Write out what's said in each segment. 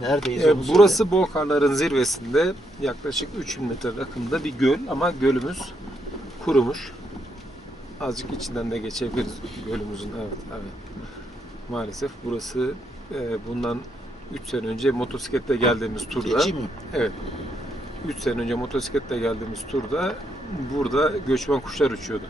Neredeyiz Ee, onu söyle. burası Bolkarların zirvesinde yaklaşık 3000 metre rakımda bir göl ama gölümüz kurumuş. Azıcık içinden de geçebiliriz gölümüzün. Evet, evet. Maalesef burası e, bundan 3 sene önce motosikletle geldiğimiz turda. Keçi mi? Evet. 3 sene önce motosikletle geldiğimiz turda burada göçmen kuşlar uçuyordu.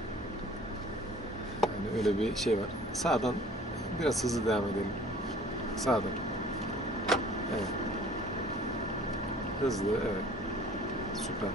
Yani öyle bir şey var. Sağdan biraz hızlı devam edelim. Sağdan. Evet. Hızlı, evet. Süper.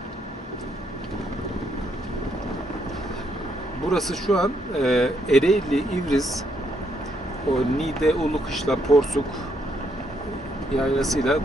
Burası şu an e, Ereğli, İvriz, o Niğde, Ulukışla, Porsuk yaylasıyla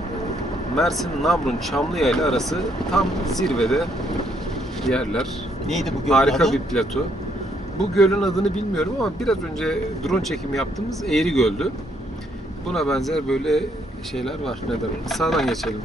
Mersin, Namrun, Çamlıyayla arası tam zirvede yerler. Neydi bu gölün Harika adı? bir plato. Bu gölün adını bilmiyorum ama biraz önce drone çekimi yaptığımız Eğri Göl'dü. Buna benzer böyle şeyler var. Neden? Sağdan geçelim.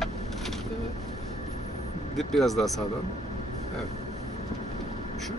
Dip biraz daha sağdan. Evet. Şu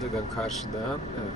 şeyden karşıdan. Evet.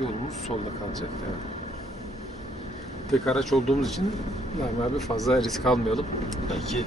Yolumuz solda kalacak. Evet. Tek araç olduğumuz için Naim abi fazla risk almayalım. Belki Yani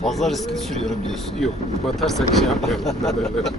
fazla riskli sürüyorum diyorsun. Yok. Batarsak şey yapmayalım. Ne derler?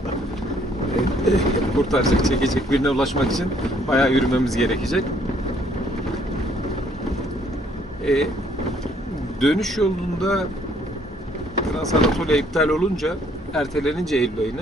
Kurtaracak, çekecek birine ulaşmak için bayağı yürümemiz gerekecek. E, dönüş yolunda Trans Anatolia iptal olunca ertelenince Eylül ayına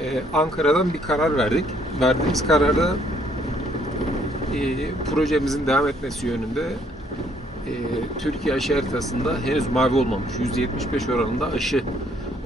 e, Ankara'dan bir karar verdik. Verdiğimiz kararda e, projemizin devam etmesi yönünde e, Türkiye aşı haritasında henüz mavi olmamış. %75 oranında aşı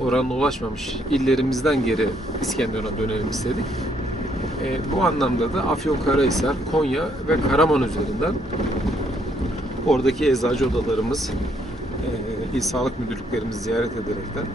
oranına ulaşmamış illerimizden geri İskenderun'a dönelim istedik. E, bu anlamda da Afyonkarahisar, Konya ve Karaman üzerinden oradaki eczacı odalarımız, e, il sağlık müdürlüklerimizi ziyaret ederekten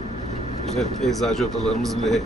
özellikle eczacı odalarımız ve e,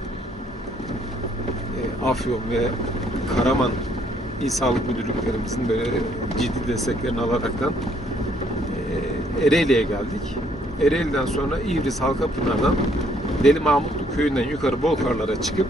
Afyon ve Karaman İl Sağlık Müdürlüklerimizin böyle ciddi desteklerini alaraktan e, Ereğli'ye geldik. Ereğli'den sonra İvriz Halkapınar'dan Deli Mahmutlu köyünden yukarı Bolkarlar'a çıkıp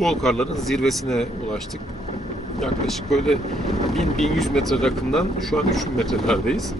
Bolkarların zirvesine ulaştık. Yaklaşık böyle 1000-1100 metre rakımdan şu an 3000 metrelerdeyiz.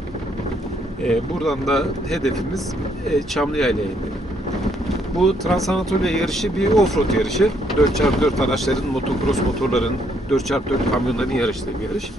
E, buradan da hedefimiz e, Çamlıyaylı'ya indi. Bu Transanatolia yarışı bir offroad yarışı. 4x4 araçların, motocross motorların, 4x4 kamyonların yarıştığı bir yarış.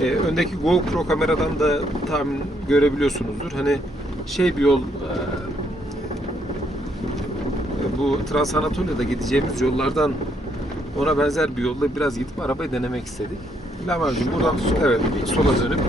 Ee, öndeki GoPro kameradan da tahmin görebiliyorsunuzdur. Hani şey bir yol e, bu Transanatolia'da gideceğimiz yollardan ona benzer bir yolda biraz gidip arabayı denemek istedik. Lamarcığım buradan sol. evet sola dönüp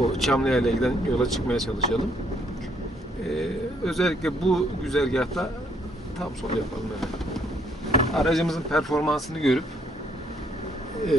o Çamlıya'ya giden yola çıkmaya çalışalım. Ee, özellikle bu güzergahta tam sol yapalım evet. Aracımızın performansını görüp e,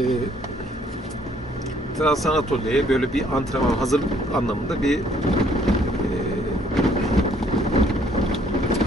Transanatolia'ya böyle bir antrenman hazırlık anlamında bir e,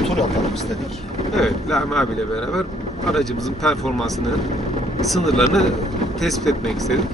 Tur atalım istedik. evet Lami abiyle beraber aracımızın performansını sınırlarını tespit etmek istedik.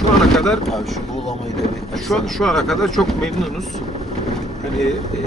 Şu ana kadar Abi şu buğulamayı da bir Şu, şu ana kadar çok memnunuz. Hani e,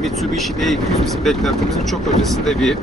Mitsubishi L200 bizim beklentimizin çok ötesinde bir e,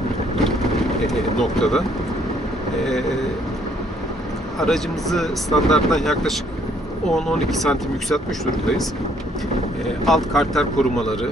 noktada. E, aracımızı standarttan yaklaşık 10-12 santim yükseltmiş durumdayız. E, alt karter korumaları,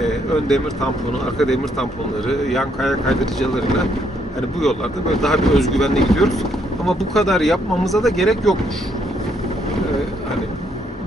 e, ön demir tamponu, arka demir tamponları, yan kaya kaydırıcılarıyla hani bu yollarda böyle daha bir özgüvenle gidiyoruz. Ama bu kadar yapmamıza da gerek yokmuş. E, hani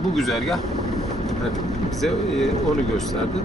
bu güzergah hani bize e, onu gösterdi.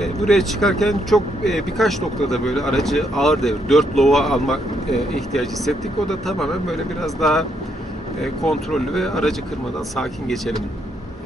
E, buraya çıkarken çok e, birkaç noktada böyle aracı ağır devir, 4 lova alma e, ihtiyacı hissettik. O da tamamen böyle biraz daha e, kontrollü ve aracı kırmadan sakin geçelim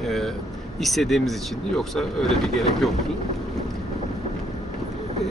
e, istediğimiz içindi. Yoksa öyle bir gerek yoktu. E,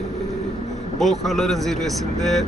bol karların zirvesinde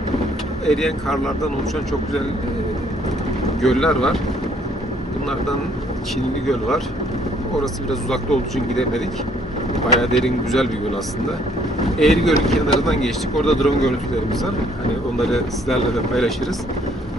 eriyen karlardan oluşan çok güzel e, göller var. Bunlardan Çinli Göl var. Orası biraz uzakta olduğu için gidemedik. Bayağı derin, güzel bir göl aslında. Eğri Göl'ün kenarından geçtik. Orada drone görüntülerimiz var. Hani onları sizlerle de paylaşırız.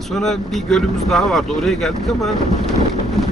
Sonra bir gölümüz daha vardı. Oraya geldik ama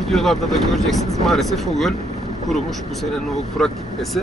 videolarda da göreceksiniz. Maalesef o göl kurumuş. Bu senenin o kurak gitmesi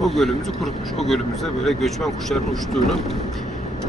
o gölümüzü kurutmuş. O gölümüzde böyle göçmen kuşların uçtuğunu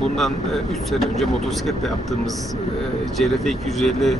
bundan 3 sene önce motosikletle yaptığımız e, CRF 250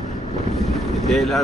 L'ler